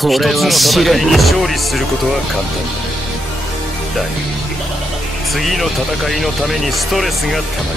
これは試練に勝利することは簡単だ。だが次の戦いのためにストレスがたまる。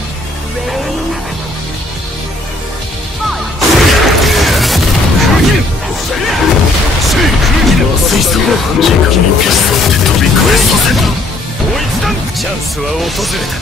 水槽時間を消すって飛び越えさせたもう一段チャンスは訪れた。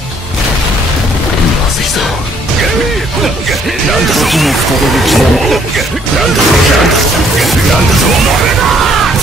まずいぞなんだ時の再び刻むなんだぞなんだぞお前だ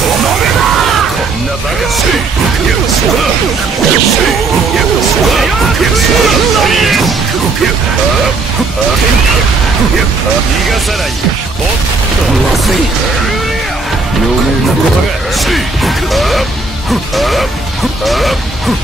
お前だこんなバカしよしだよしよしだよし逃がさないよおっまずい余命なことが逃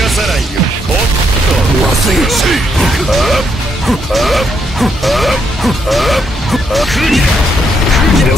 がさないよま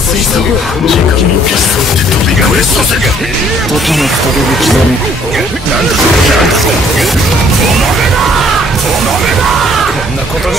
ずいぞ時間を消すって飛び越えさせ時の再び刻むなんだぞなんだぞお前だお前だこんなことが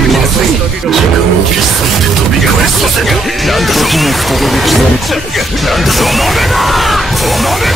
まずい時間を消すって飛び越えさせなんだぞ時の再び刻むなんだぞお前だお前だ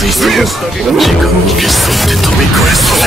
っまずいぞ時間を消すって飛び越えさせ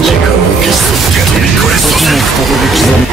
時間を消すって飛び越えさせ再び刻む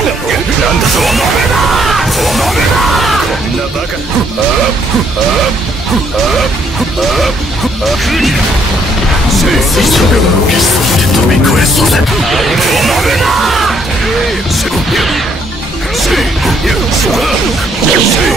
なんだぞお前だお前だこんなバカ水晶を消すって飛び越えさせお前だししよしだよしよ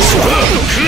し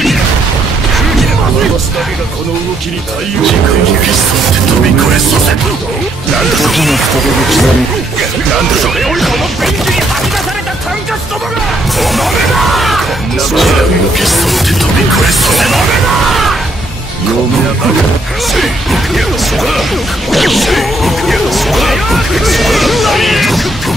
逃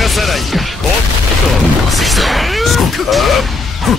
がさないよ。時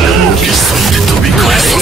間を消すって飛び越え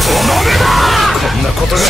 させ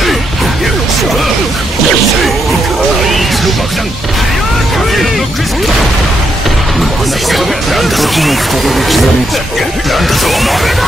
まずいぞよし何か胸騒ぎですこんなことがまずいぞなんだ時の再び刻むなんだぞお前だ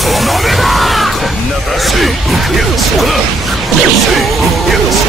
お前だこんなバカよしだよしよし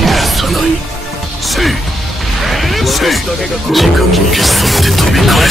ださないせいせい私だけがこの時間を消すって飛び越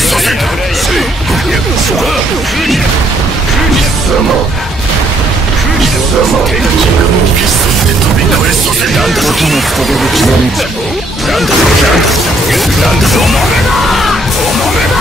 時の再び刻むなんだぞなんだなんだぞお前だお前だ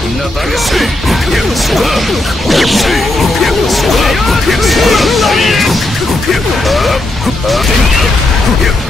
こんなバカせい。よしだよしよしだよし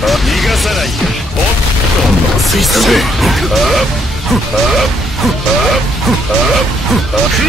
逃がさない。よおっまずい。ぞ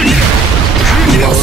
ま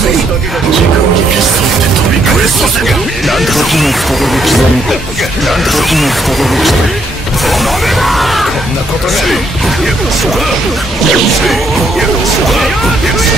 ずい時間を消すって飛び越えさせなんだ時の再び刻むなんだ時の再び刻むこんなことがよしだよしよしだよし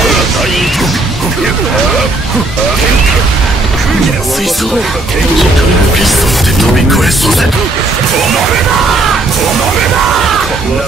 まずいぞ時間を消すって飛び越えさせ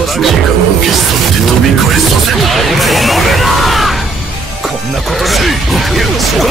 時間を消すって飛び越えさせこんなことで。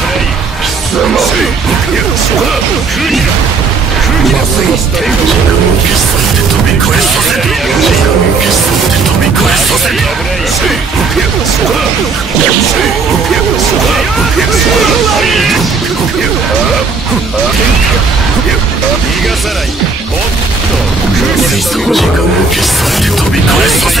時間を消し去って飛び越えさせ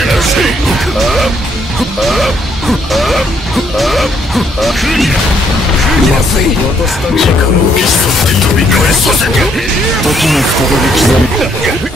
まずい時間を消し去って飛び越えさせ時が再び刻み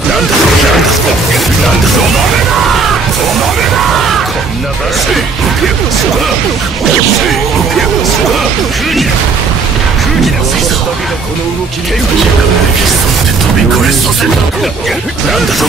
なんだぞなんだぞなんだぞお前だお前だこんな場所。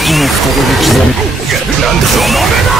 刻みなんだぞお前だ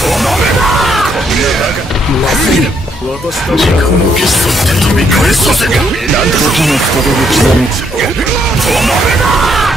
お前だまずい時間を消し去って飛び越えさせなんだぞ時が再び刻みお前だ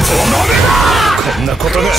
お前だこんなことが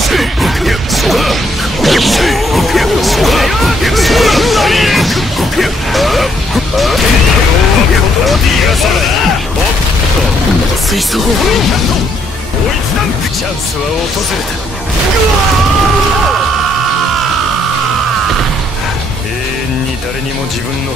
水槽追いつだチャンスは訪れた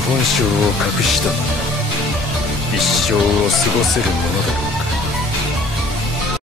本性を隠した一生を過ごせるものだろう